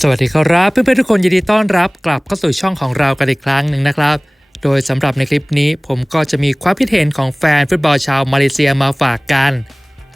สวัสดีครับเพื่อนๆทุกคนยินดีต้อนรับกลับเข้าสู่ช่องของเรากันอีกครั้งหนึ่งนะครับ โดยสำหรับในคลิปนี้ผมก็จะมีความคิดเห็นของแฟนฟุตบอลชาวมาเลเซียมาฝากกัน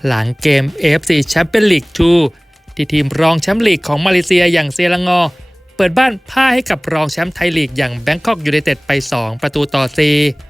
หลังเกม AFC Champions League 2 ที่ทีมรองแชมป์ลีกของมาเลเซียอย่างเซลังอ เปิดบ้านพ่ายให้กับรองแชมป์ไทยลีกอย่างแบงคอกยูไนเต็ดไป 2 ประตูต่อ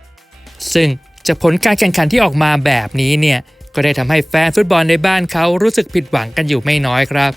4 ซึ่งจากผลการแข่งขันที่ออกมาแบบนี้เนี่ยก็ได้ทำให้แฟนฟุตบอลในบ้านเขารู้สึกผิดหวังกันอยู่ไม่น้อยครับ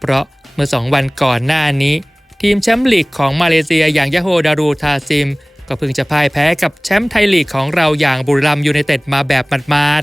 เพราะ มื่อ 2 วันก่อนหน้านี้ ทีมแชมป์ลีกของมาเลเซียอย่างยะโฮดารูทาซิม ก็เพิ่งจะพ่ายแพ้กับแชมป์ไทยลีกของเราอย่างบุรีรัมยูไนเต็ดมาแบบมาด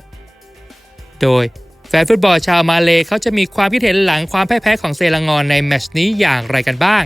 ๆโดยแฟนฟุตบอลชาวมาเลเขาจะมีความคิดเห็นหลังความพ่ายแพ้ของเซลังอนในแมชนี้อย่างไรกันบ้าง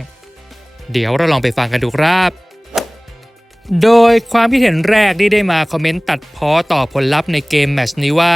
เดี๋ยวเราลองไปฟังกันดูครับ โดยความคิดเห็นแรกที่ได้มาคอมเมนต์ตัดพ้อต่อผลลัพธ์ในเกมแมชนี้ว่า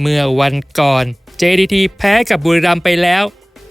เมื่อวันก่อน JDT แพ้กับบุรีรัมไปแล้ว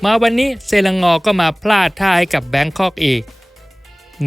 มาวันนี้เซลังอก็มาพลาดท่าให้กับแบงคอกอีก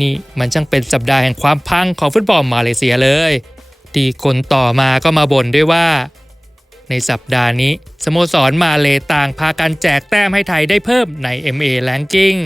นี่มันช่างเป็นสัปดาห์แห่งความพังของฟุตบอลมาเลเซียเลยทีคนต่อมาก็มาบ่นด้วยว่า ในสัปดาห์นี้ สโมสรมาเลต่างพากันแจกแต้มให้ไทยได้เพิ่มใน MA Ranking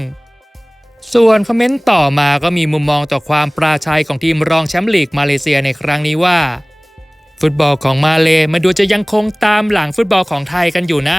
ส่วนคอมเมนต์ต่อมาก็มีมุมมองต่อความปราชัยของทีมรองแชมป์ลีกมาเลเซียในครั้งนี้ว่า ฟุตบอลของมาเลมาดูจะยังคงตามหลังฟุตบอลของไทยกันอยู่นะ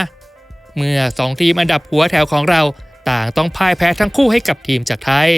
เมื่อสองทีมอันดับหัวแถวของเราต่างต้องพ่ายแพ้ทั้งคู่ให้กับทีมจากไทย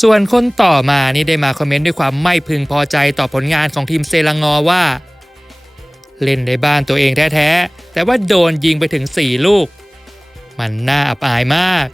ส่วนคนต่อมานี่ได้มาคอมเมนต์ด้วยความไม่พึงพอใจต่อผลงานของทีมเซลังอว่า เล่นในบ้านตัวเองแท้ๆ แต่ว่าโดนยิงไปถึง 4 ลูก มันน่าอับอายมาก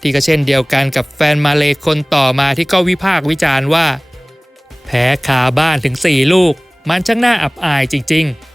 ที่ก็เช่นเดียวกันกับแฟนมาเลคนต่อมาที่ก็วิพากษ์วิจารณ์ว่า แพ้คาบ้านถึง 4 ลูก มันช่างน่าอับอายจริง ๆ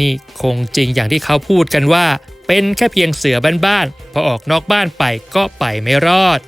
นี่คงจริงอย่างที่เขาพูดกันว่า เป็นแค่เพียงเสือบ้านๆพอออกนอกบ้านไปก็ไปไม่รอด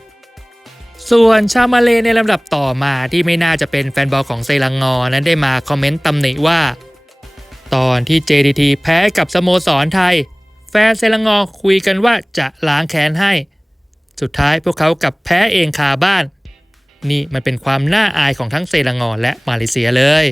ส่วนชาวมาเลในลำดับต่อมาที่ไม่น่าจะเป็นแฟนบอลของเซลังงอนั้นได้มาคอมเมนต์ตำหนิว่า ตอนที่ JDT แพ้กับสโมสรไทย แฟนเซลังงอคุยกันว่าจะล้างแค้นให้ สุดท้ายพวกเขากลับแพ้เองคาบ้าน นี่มันเป็นความน่าอายของทั้งเซลังอและมาเลเซียเลย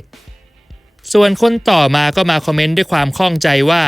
ส่วนคนต่อมาก็มาคอมเมนต์ด้วยความข้องใจว่า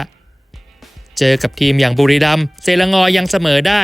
เจอกับทีมอย่างบุรีรัมเซลังอยังเสมอได้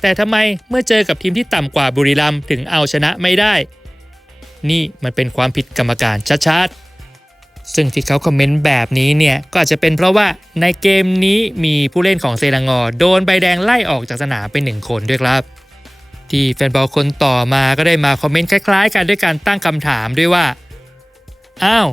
แต่ทำไมเมื่อเจอกับทีมที่ต่ำกว่าบุรีรัมถึงเอาชนะไม่ได้ นี่มันเป็นความผิดกรรมการชัดๆซึ่งที่เขาคอมเมนต์แบบนี้เนี่ยก็อาจจะเป็นเพราะว่าในเกมนี้มีผู้เล่นของเซลังอโดนใบแดงไล่ออกจากสนามไปหนึ่งคนด้วยครับที่แฟนบอลคนต่อมาก็ได้มาคอมเมนต์คล้ายๆ กันด้วยการตั้งคำถามด้วยว่า อ้าว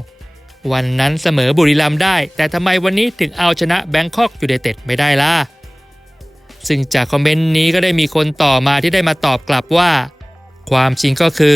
วันนั้นเสมอบุรีรัมย์ได้ แต่ทำไมวันนี้ถึงเอาชนะแบงคอกยูไนเต็ดไม่ได้ล่ะ ซึ่งจากคอมเมนต์นี้ก็ได้มีคนต่อมาที่ได้มาตอบกลับว่า ความจริงก็คือ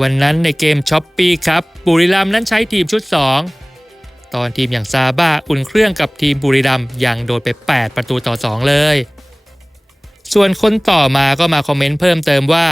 วันนั้นในเกมช้อปปี้ครับบุรีรัมย์นั้นใช้ทีมชุด 2 ตอนทีมอย่างซาบ้าอุ่นเครื่องกับทีมบุรีรัมย์ยังโดนไป 8 ประตูต่อ 2 เลย ส่วนคนต่อมาก็มาคอมเมนต์เพิ่มเติมว่า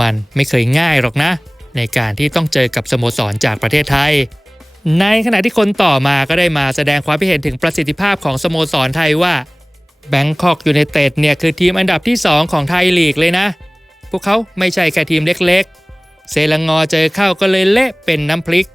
มันไม่เคยง่ายหรอกนะ ในการที่ต้องเจอกับสโมสรจากประเทศไทย ในขณะที่คนต่อมาก็ได้มาแสดงความคิดเห็นถึงประสิทธิภาพของสโมสรไทยว่าแบงคอกยูไนเต็ดเนี่ยคือทีมอันดับที่ 2 ของไทยลีกเลยนะ พวกเขาไม่ใช่แค่ทีมเล็กๆ เซลังงอเจอเข้าก็เลยเละเป็นน้ำพริก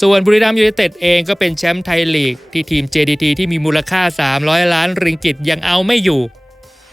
ส่วนบุรีรัมย์ยูไนเต็ดเองก็เป็นแชมป์ไทยลีก ที่ทีม JDT ที่มีมูลค่า 300 ล้านริงกิตยังเอาไม่อยู่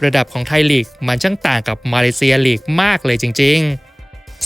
ระดับของไทยลีกมันช่างต่างกับมาเลเซียลีกมากเลยจริง ๆ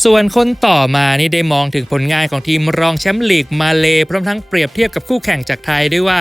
ส่วนคนต่อมานี่ได้มองถึงผลงานของทีมรองแชมป์ลีกมาเลพร้อมทั้งเปรียบเทียบกับคู่แข่งจากไทยด้วยว่า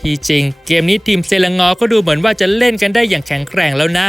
ที่จริงเกมนี้ทีมเซลังงอก็ดูเหมือนว่าจะเล่นกันได้อย่างแข็งแกร่งแล้วนะ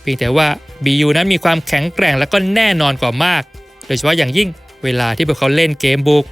เพียงแต่ว่า BU นั้นมีความแข็งแกร่งและก็แน่นอนกว่ามาก โดยเฉพาะอย่างยิ่งเวลาที่พวกเขาเล่นเกมบุก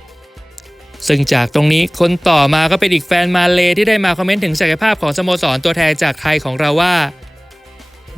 ซึ่งจากตรงนี้คนต่อมาก็เป็นอีกแฟนมาเลที่ได้มาคอมเมนต์ถึงศักยภาพของสโมสรตัวแทนจากไทยของเราว่า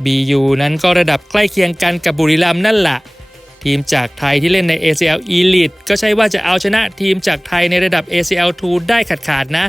BU นั้นก็ระดับใกล้เคียงกันกับบุรีรัมย์นั่นแหละทีมจากไทยที่เล่นใน ACL Elite ก็ใช่ว่าจะเอาชนะทีมจากไทยในระดับ ACL 2 ได้ขาดๆนะ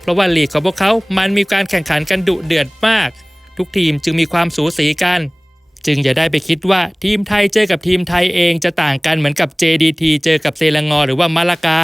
เพราะว่าลีกของพวกเขามันมีการแข่งขันกันดุเดือดมาก ทุกทีมจึงมีความสูสีกัน จึงอย่าได้ไปคิดว่าทีมไทยเจอกับทีมไทยเองจะต่างกันเหมือนกับ JDT เจอกับเซลังงอหรือว่ามาลากา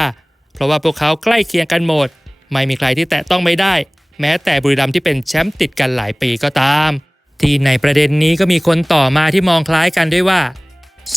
เพราะว่าพวกเขาใกล้เคียงกันหมด ไม่มีใครที่แตะต้องไม่ได้ แม้แต่บุรีรัมย์ที่เป็นแชมป์ติดกันหลายปีก็ตาม ที่ในประเด็นนี้ก็มีคนต่อมาที่มองคล้ายกันด้วยว่า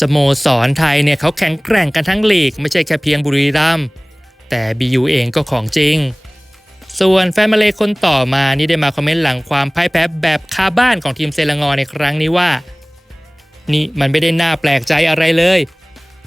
สโมสรไทยเนี่ยเขาแข็งแกร่งกันทั้งลีก ไม่ใช่แค่เพียงบุรีรัมย์แต่ BU เองก็ของจริง ส่วนแฟนมาเลคนต่อมานี่ได้มาคอมเมนต์หลังความพ่ายแพ้แบบคาบ้านของทีมเซลังอในครั้งนี้ว่า นี่มันไม่ได้น่าแปลกใจอะไรเลย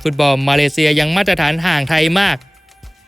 ฟุตบอลมาเลเซียยังมาตรฐานห่างไทยมาก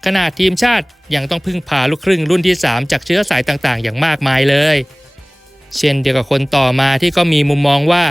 ขนาดทีมชาติยังต้องพึ่งพาลูกครึ่งรุ่นที่ 3 จากเชื้อสายต่างๆ อย่างมากมายเลย เช่นเดียวกับคนต่อมาที่ก็มีมุมมองว่า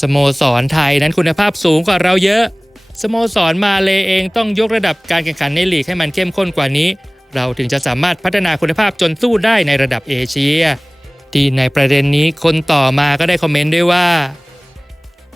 สโมสรไทยนั้นคุณภาพสูงกว่าเราเยอะ สโมสรมาเลเองต้องยกระดับการแข่งขันในลีกให้มันเข้มข้นกว่านี้ เราถึงจะสามารถพัฒนาคุณภาพจนสู้ได้ในระดับเอเชีย ที่ในประเด็นนี้คนต่อมาก็ได้คอมเมนต์ด้วยว่า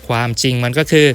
ความจริงมันก็คือ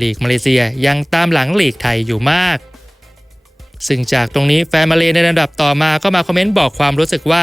ลีกมาเลเซียยังตามหลังลีกไทยอยู่มาก ซึ่งจากตรงนี้แฟนมาเลในระดับต่อมาก็มาคอมเมนต์บอกความรู้สึกว่า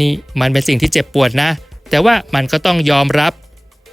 นี่มันเป็นสิ่งที่เจ็บปวดนะ แต่ว่ามันก็ต้องยอมรับ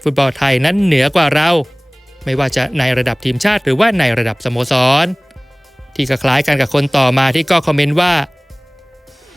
ฟุตบอลไทยนั้นเหนือกว่าเรา ไม่ว่าจะในระดับทีมชาติหรือว่าในระดับสโมสร ที่ก็คล้ายกันกับคนต่อมาที่ก็คอมเมนต์ว่า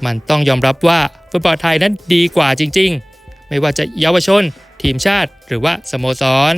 มันต้องยอมรับว่าฟุตบอลไทยนั้นดีกว่าจริง ๆ ไม่ว่าจะเยาวชน ทีมชาติหรือว่าสโมสร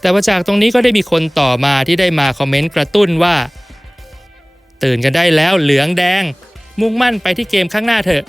แต่ว่าจากตรงนี้ก็ได้มีคนต่อมาที่ได้มาคอมเมนต์กระตุ้นว่า ตื่นกันได้แล้วเหลืองแดง มุ่งมั่นไปที่เกมข้างหน้าเถอะ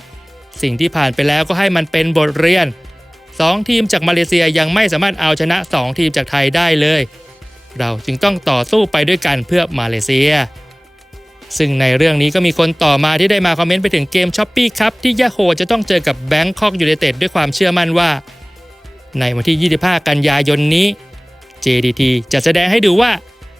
สิ่งที่ผ่านไปแล้วก็ให้มันเป็นบทเรียน 2 ทีมจากมาเลเซียยังไม่สามารถเอาชนะ 2 ทีมจากไทยได้เลย เราจึงต้องต่อสู้ไปด้วยกันเพื่อมาเลเซีย ซึ่งในเรื่องนี้ก็มีคนต่อมาที่ได้มาคอมเมนต์ไปถึงเกมช้อปปี้ครับที่ยะโฮจะต้องเจอกับแบงคอกยู n นเต็ดด้วยความเชื่อมั่นว่า ในวันที่ 25 กันยายนนี้ JDT จะแสดงให้ดูว่า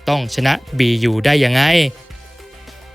ต้องชนะ BU ได้ยังไง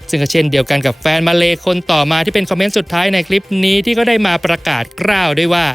ซึ่งก็เช่นเดียวกันกับแฟนมาเลคนต่อมาที่เป็นคอมเมนต์สุดท้ายในคลิปนี้ที่ก็ได้มาประกาศกล้าวด้วยว่า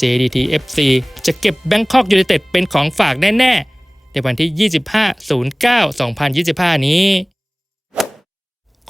JDT FC จะเก็บ Bangkok United เป็นของฝากแน่ๆ ในวันที่ 25 09 2025 นี้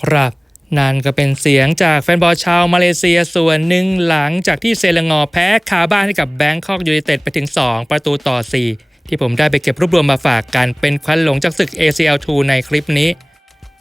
ครับนั่นก็เป็นเสียงจากแฟนบอลชาวมาเลเซียส่วนหนึ่งหลังจากที่เซเลงอแพ้คาบ้านให้กับ Bangkok United ไปถึง 2 ประตูต่อ 4 ที่ผมได้ไปเก็บรวบรวมมาฝากกันเป็นควันหลงจากศึก ACL2 ในคลิปนี้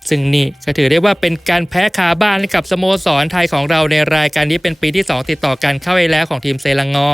ซึ่งนี่ก็ถือได้ว่าเป็นการแพ้คาบ้านให้กับสโมสรไทยของเราในรายการนี้เป็นปีที่ 2 ติดต่อกันเข้าไปแล้วของทีมเซลังงอ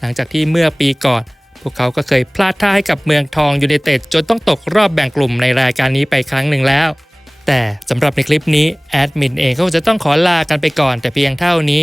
หลังจากที่เมื่อปีก่อน พวกเขาก็เคยพลาดท่าให้กับเมืองทองยูไนเต็ดจนต้องตกรอบแบ่งกลุ่มในรายการนี้ไปครั้งหนึ่งแล้ว แต่สำหรับในคลิปนี้แอดมินเองก็จะต้องขอลากันไปก่อนแต่เพียงเท่านี้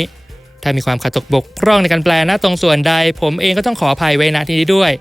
ถ้ามีความขัดตกบกพร่องในการแปลหน้าตรงส่วนใด ผมเองก็ต้องขออภัยไว้ณที่นี้ด้วย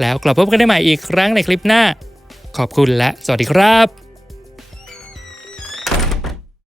แล้วกลับพบกันได้ใหม่อีกครั้งในคลิปหน้า ขอบคุณและสวัสดีครับ